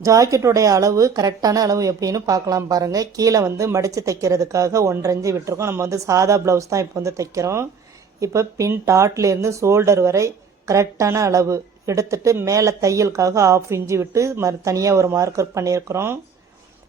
ஜாக்கெட்டுடைய அளவு கரெக்டான அளவு எப்படின்னு பார்க்கலாம் பாருங்கள் கீழே வந்து மடித்து தைக்கிறதுக்காக ஒன்றரை விட்டுருக்கோம். நம்ம வந்து சாதா ப்ளவுஸ் தான் இப்போ வந்து தைக்கிறோம். இப்போ பின் டாட்லேருந்து ஷோல்டர் வரை கரெக்டான அளவு எடுத்துட்டு மேலே தையலுக்காக ஆஃப் இன்ச்சு விட்டு மறு தனியாக ஒரு மார்க்கர் பண்ணியிருக்கிறோம்.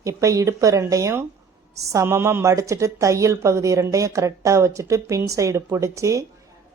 இப்போ இடுப்பு ரெண்டையும் சமமாக மடிச்சிட்டு தையல் பகுதி ரெண்டையும் கரெக்டாக வச்சுட்டு பின் சைடு பிடிச்சி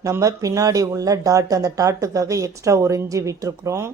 நம்ம பின்னாடி உள்ள டாட் அந்த டாட்டுக்காக எக்ஸ்ட்ரா ஒரு இன்ச்சு விட்டுருக்குறோம்.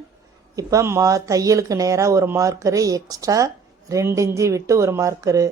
இப்போ மா தையலுக்கு நேராக ஒரு மார்க்கரு எக்ஸ்ட்ரா ரெண்டு இன்ச்சு விட்டு ஒரு மார்க்கரு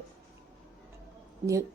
இ-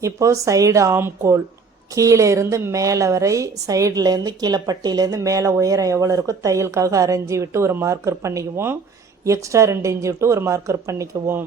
இப்போ சைடு ஆம்கோல். கீழே இருந்து மேலே வரை சைட்லேருந்து கீழே பட்டியிலேருந்து மேலே உயரம் எவ்வளோ இருக்கோ தையலுக்காக அரைஞ்சி விட்டு ஒரு மார்க்கர் பண்ணிக்குவோம். எக்ஸ்ட்ரா ரெண்டு இன்ச்சு விட்டு ஒரு மார்க்கர் பண்ணிக்குவோம்.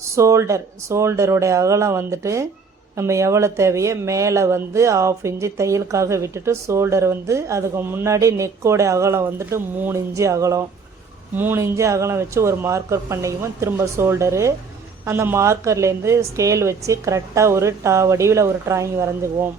ஷோல்டர் ஷோல்டருடைய அகலம் வந்துட்டு நம்ம எவ்வளோ தேவையோ மேலே வந்து ஆஃப் இன்ச்சு தையலுக்காக விட்டுட்டு ஷோல்டர் வந்து அதுக்கு முன்னாடி நெக்கோட அகலம் வந்துட்டு மூணு இன்ச்சு அகலம். மூணு இன்ச்சு அகலம் வச்சு ஒரு மார்க்கர் பண்ணிக்குவோம். திரும்ப ஷோல்டரு அந்த மார்க்கர்லேருந்து ஸ்கேல் வச்சு கரெக்டாக ஒரு டா வடிவில் ஒரு டிராயிங் வரைஞ்சுக்குவோம்.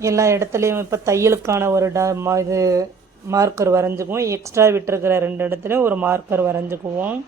எல்லா இடத்துலையும் இப்போ தையலுக்கான ஒரு ட மா- இது மார்க்கர் வரைஞ்சுக்குவோம். எக்ஸ்ட்ரா விட்டுருக்கிற ரெண்டு இடத்துலையும் ஒரு மார்க்கர் வரைஞ்சுக்குவோம்.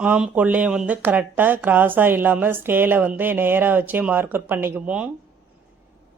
ஆம் கொள்ளையும் வந்து கரெக்டாக கிராஸாக இல்லாமல் ஸ்கேலை வந்து நேராக வச்சு மார்க்கர் பண்ணிக்குவோம்.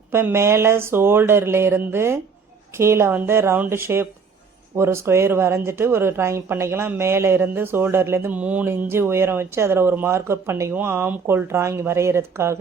இப்போ மேலே ஷோல்டர்லேருந்து கீழே வந்து ரவுண்டு ஷேப் ஒரு ஸ்கொயர் வரைஞ்சிட்டு ஒரு ட்ராயிங் பண்ணிக்கலாம். மேலே இருந்து ஷோல்டர்லேருந்து மூணு இன்ச்சு உயரம் வச்சு அதில் ஒரு மார்க்கர் பண்ணிக்குவோம். ஆம் கோல் ட்ராயிங் வரைகிறதுக்காக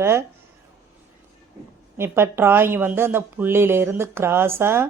இப்போ ட்ராயிங் வந்து அந்த புள்ளியிலேருந்து கிராஸாக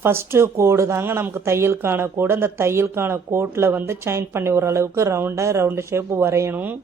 ஃபஸ்ட்டு கோடு தாங்க நமக்கு தையலுக்கான கோடு அந்த தையலுக்கான கோட்டில் வந்து செயின் பண்ணி ஓரளவுக்கு ரவுண்டாக ரவுண்டு ஷேப்பு வரையணும்.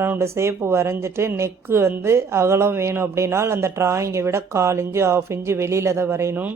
ரவுண்டு ஷேப்பு வரைஞ்சிட்டு நெக்கு வந்து அகலம் வேணும் அப்படின்னால் அந்த டிராயிங்கை விட கால் இன்ச்சு ஆஃப் இன்ச்சு வெளியில் தான் வரையணும்.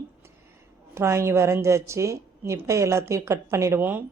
டிராயிங் வரைஞ்சாச்சு. இப்போ எல்லாத்தையும் கட் பண்ணிவிடுவோம்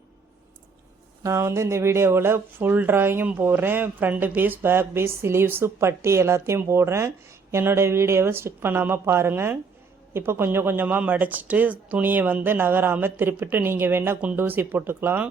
நான் வந்து இந்த வீடியோவில் ஃபுல் டிராயிங்கும் போடுறேன். Front piece back piece sleeves பட்டி எல்லாத்தையும் போடுறேன். என்னோடய வீடியோவை ஸ்டிக் பண்ணாமல் பாருங்கள் இப்போ கொஞ்சம் கொஞ்சமாக மடிச்சிட்டு துணியை வந்து நகராமல் திருப்பிட்டு நீங்கள் வேணால் குண்டூசி போட்டுக்கலாம்.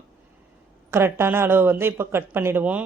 கரெக்டான அளவு வந்து இப்போ கட் பண்ணிவிடுவோம்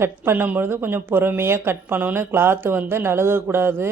கட் பண்ணும்பொழுது கொஞ்சம் பொறுமையாக கட் பண்ணணும். கிளாத்து வந்து நழுகக்கூடாது.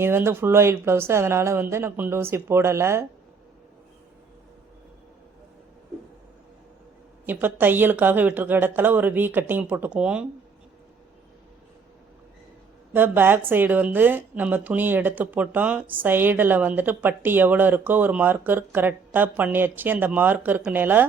இது வந்து ஃபுல் ஆயில் ப்ளவுஸு அதனால் வந்து நான் குண்டு ஊசி போடலை. இப்போ தையலுக்காக விட்டுருக்க இடத்துல ஒரு வி கட்டிங் போட்டுக்குவோம். இப்போ பேக் சைடு வந்து நம்ம துணியை எடுத்து போட்டோம். சைடில் வந்துட்டு பட்டி எவ்வளோ இருக்கோ ஒரு மார்க்கர் கரெக்டாக பண்ணியாச்சு. அந்த மார்க்கருக்கு நேராக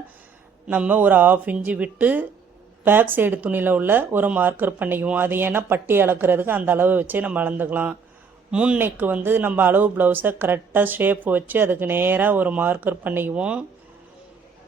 நம்ம ஒரு ஆஃப் இன்ச்சு விட்டு பேக் சைடு துணியில் உள்ள ஒரு மார்க்கர் பண்ணிக்குவோம். அது ஏன்னா பட்டி அளக்கிறதுக்கு அந்த அளவு வச்சு நம்ம அளந்துக்கலாம். முன் நெக்கு வந்து நம்ம அளவு ப்ளவுஸை கரெக்டாக ஷேப் வச்சு அதுக்கு நேராக ஒரு மார்க்கர் பண்ணிக்குவோம்.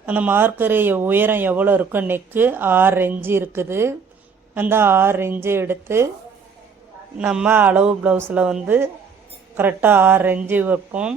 அந்த மார்க்கரு உயரம் எவ்வளோ இருக்கோ நெக்கு ஆறு இன்ச்சு இருக்குது. அந்த ஆறு இன்ச்சு எடுத்து நம்ம அளவு ப்ளவுஸில் வந்து கரெக்டாக ஆறு இன்ச்சு வைப்போம்.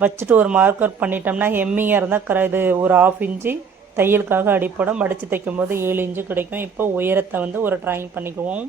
வச்சுட்டு ஒரு மார்க்கர் பண்ணிட்டோம்னா ஹெம்மிங்காக இருந்தால் கர இது ஒரு ஆஃப் இன்ச்சு தையலுக்காக அடிப்படும். மடித்து தைக்கும் போது ஏழு இன்ச்சு கிடைக்கும். இப்போ உயரத்தை வந்து ஒரு ட்ராயிங் பண்ணிக்குவோம்.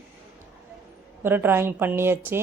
ஒரு ட்ராயிங் பண்ணியாச்சு.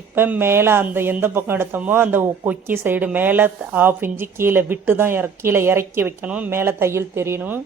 இப்போ மேலே அந்த எந்த பக்கம் எடுத்தோமோ அந்த கொக்கி சைடு மேலே ஆஃப் இன்ச்சு கீழே விட்டு தான் இற கீழே இறக்கி வைக்கணும். மேலே தையல் தெரியணும்.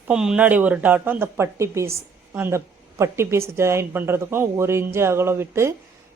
இப்போ முன்னாடி ஒரு டாட்டும் அந்த பட்டி பீஸ் அந்த பட்டி பீஸ் ஜாயின் பண்ணுறதுக்கும் ஒரு இன்ச்சு அகலம் விட்டு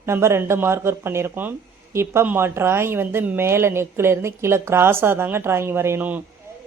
நம்ம ரெண்டு மார்க்கர் பண்ணியிருக்கோம் இப்போ மா ட்ராயிங் வந்து மேலே நெக்கில் இருந்து கீழே கிராஸாக தாங்க ட்ராயிங் வரையணும்.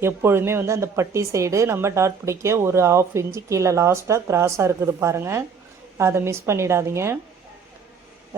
எப்பொழுதுமே வந்து அந்த பட்டி சைடு நம்ம டாட் பிடிக்க ஒரு ஆஃப் இன்ச்சு கீழே லாஸ்ட்டாக கிராஸாக இருக்குது பாருங்கள் அதை மிஸ் பண்ணிடாதீங்க.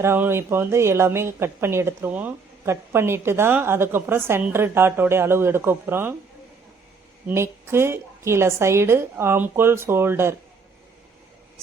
ரவுண்ட் இப்போ வந்து எல்லாமே கட் பண்ணி எடுத்துருவோம். கட் பண்ணிவிட்டு தான் அதுக்கப்புறம் சென்ட்ரு டாட்டோடைய அளவு எடுக்க போகிறோம் நெக்கு கீழே சைடு ஆம்கோல் ஷோல்டர்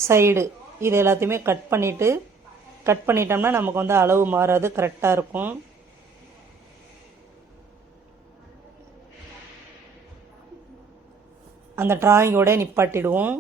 சைடு. இது எல்லாத்தையுமே கட் பண்ணிவிட்டு கட் பண்ணிட்டோம்னா நமக்கு வந்து அளவு மாறாது கரெக்டாக இருக்கும். அந்த டிராயிங்கோட நிப்பாட்டிடுவோம்.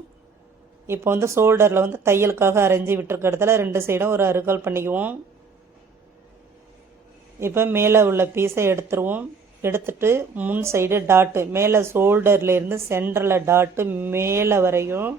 இப்போ வந்து ஷோல்டரில் வந்து தையலுக்காக அரைஞ்சி விட்டுருக்க இடத்துல ரெண்டு சைடும் ஒரு அருகால் பண்ணிக்குவோம். இப்போ மேலே உள்ள பீஸை எடுத்துருவோம். எடுத்துட்டு முன் சைடு டாட்டு மேலே ஷோல்டர்லேருந்து சென்டரில் டாட்டு மேலே வரையும்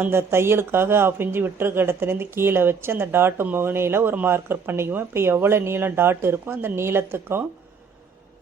அந்த தையலுக்காக ஆஃப் இன்ச்சு விட்டுருக்க இடத்துலேருந்து கீழே வச்சு அந்த டாட்டு முகனையில் ஒரு மார்க்கர் பண்ணிக்குவோம். இப்போ எவ்வளோ நீளம் டாட் இருக்கோ அந்த நீளத்துக்கும்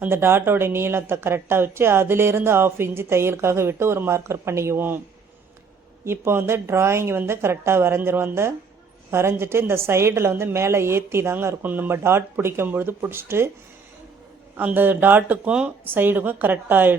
அந்த டாட்டோட நீளத்தை கரெக்டாக வச்சு அதிலேருந்து ஆஃப் இன்ச்சு தையலுக்காக விட்டு ஒரு மார்க்கர் பண்ணிக்குவோம். இப்போ வந்து டிராயிங் வந்து கரெக்டாக வரைஞ்சிரும். அந்த வரைஞ்சிட்டு இந்த சைடில் வந்து மேலே ஏற்றி தாங்க இருக்கும் நம்ம டாட் பிடிக்கும் பொழுது பிடிச்சிட்டு அந்த டாட்டுக்கும் சைடுக்கும் கரெக்டாக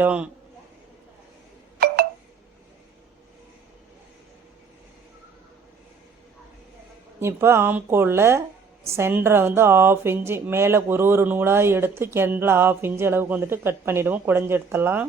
இப்போ ஆம்கோலில் சென்டரை வந்து ஆஃப் இன்ச்சு மேலே ஒரு ஒரு நூலாக எடுத்து கெண்டில் ஆஃப் இன்ச்சு அளவுக்கு வந்துட்டு கட் பண்ணிவிடுவோம் குடஞ்சி எடுத்துடலாம்.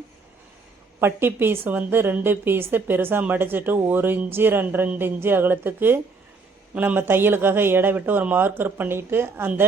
பட்டி பீஸ் வந்து ரெண்டு பீஸு பெருசாக மடிச்சிட்டு ஒரு இன்ச்சு ரெண்டு ரெண்டு இன்ச்சு அகலத்துக்கு நம்ம தையலுக்காக எடை விட்டு ஒரு மார்க்கர் பண்ணிவிட்டு அந்த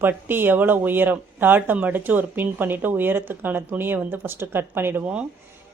பட்டி எவ்வளோ உயரம் டாட்டை மடித்து ஒரு பின் பண்ணிவிட்டு உயரத்துக்கான துணியை வந்து ஃபஸ்ட்டு கட் பண்ணிவிடுவோம்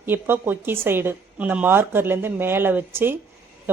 இப்போ கொக்கி சைடு அந்த மார்க்கர்லேருந்து மேலே வச்சு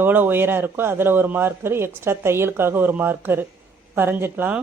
எவ்வளோ உயரம் இருக்கோ அதில் ஒரு மார்க்கர் எக்ஸ்ட்ரா தையலுக்காக ஒரு மார்க்கர் வரைஞ்சிக்கலாம்.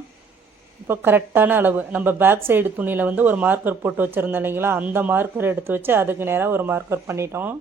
இப்போ கரெக்டான அளவு. நம்ம பேக் சைடு துணியில் வந்து ஒரு மார்க்கர் போட்டு வச்சுருந்தோம் இல்லைங்களா? அந்த மார்க்கர் எடுத்து வச்சு அதுக்கு நேராக ஒரு மார்க்கர் பண்ணிட்டோம்.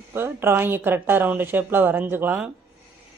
இப்போ ட்ராயிங்கு கரெக்டாக ரவுண்டு ஷேப்பில் வரைஞ்சிக்கலாம்.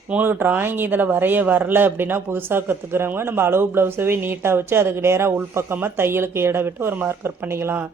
உங்களுக்கு ட்ராயிங் இதில் வரைய வரல அப்படின்னா புதுசாக கற்றுக்குறவங்க நம்ம அளவு ப்ளவுஸவே நீட்டாக வச்சு அதுக்கு நேராக உள்பக்கமாக தையலுக்கு இட விட்டு ஒரு மார்க்கர் பண்ணிக்கலாம்.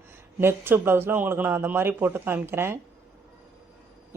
நெக்ஸ்ட்டு ப்ளவுஸில் உங்களுக்கு நான் அந்த மாதிரி போட்டு காமிக்கிறேன்.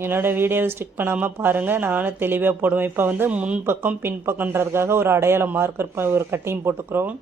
என்னோடய வீடியோவை ஸ்டிக் பண்ணாமல் பாருங்கள் நானும் தெளிவாக போடுவேன். இப்போ வந்து முன்பக்கம் பின்பக்கன்றதுக்காக ஒரு அடையாள மார்க்கர் ஒரு கட்டிங் போட்டுக்கிறோம்.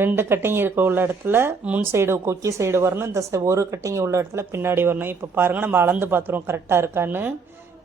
ரெண்டு கட்டிங் இருக்க உள்ள இடத்துல முன் சைடு கொக்கி சைடு வரணும். இந்த ஒரு கட்டிங் உள்ள இடத்துல பின்னாடி வரணும். இப்போ பாருங்கள் நம்ம அளந்து பார்த்துருவோம். கரெக்டாக இருக்கான்னு.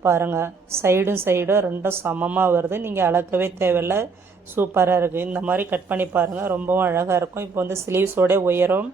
பாருங்கள் சைடும் சைடும் ரெண்டும் சமமாக வருது. நீங்கள் அளக்கவே தேவையில்லை. சூப்பராக இருக்குது இந்த மாதிரி கட் பண்ணி பாருங்கள் ரொம்பவும் அழகாக இருக்கும். இப்போ வந்து ஸ்லீவ்ஸோட உயரம்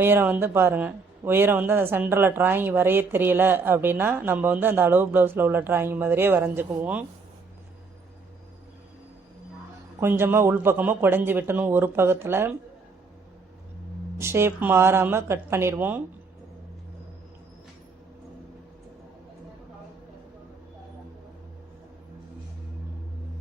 உயரம் வந்து பாருங்கள் உயரம் வந்து அந்த சென்டரில் ட்ராயிங் வரைய தெரியல அப்படின்னா நம்ம வந்து அந்த அளவு ப்ளவுஸில் உள்ள ட்ராயிங் மாதிரியே வரைஞ்சிக்குவோம். கொஞ்சமாக உள்பக்கமாக குடஞ்சி விட்டணும் ஒரு பக்கத்தில். ஷேப் மாறாமல் கட் பண்ணிடுவோம்.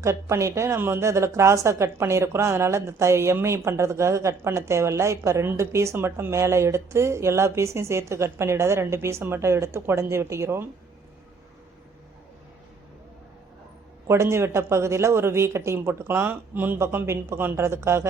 கட் பண்ணிவிட்டு நம்ம வந்து அதில் கிராஸாக கட் பண்ணியிருக்கிறோம். அதனால் இந்த த எம்ஐ பண்ணுறதுக்காக கட் பண்ண தேவையில்ல. இப்போ ரெண்டு பீஸை மட்டும் மேலே எடுத்து எல்லா பீஸையும் சேர்த்து கட் பண்ணிவிடாத ரெண்டு பீஸை மட்டும் எடுத்து குடஞ்சி விட்டுக்கிறோம். குடஞ்சி விட்ட பகுதியில் ஒரு வி கட்டிங் போட்டுக்கலாம். முன்பக்கம் பின்பக்கம்ன்றதுக்காக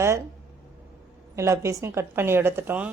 எல்லா பீஸையும் கட் பண்ணி எடுத்துட்டோம்.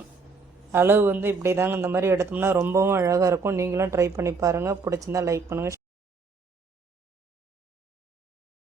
அளவு வந்து இப்படி தாங்க இந்த மாதிரி எடுத்தோம்னா ரொம்பவும் அழகாக இருக்கும். நீங்களும் ட்ரை பண்ணி பாருங்கள் பிடிச்சிருந்தா லைக் பண்ணுங்கள்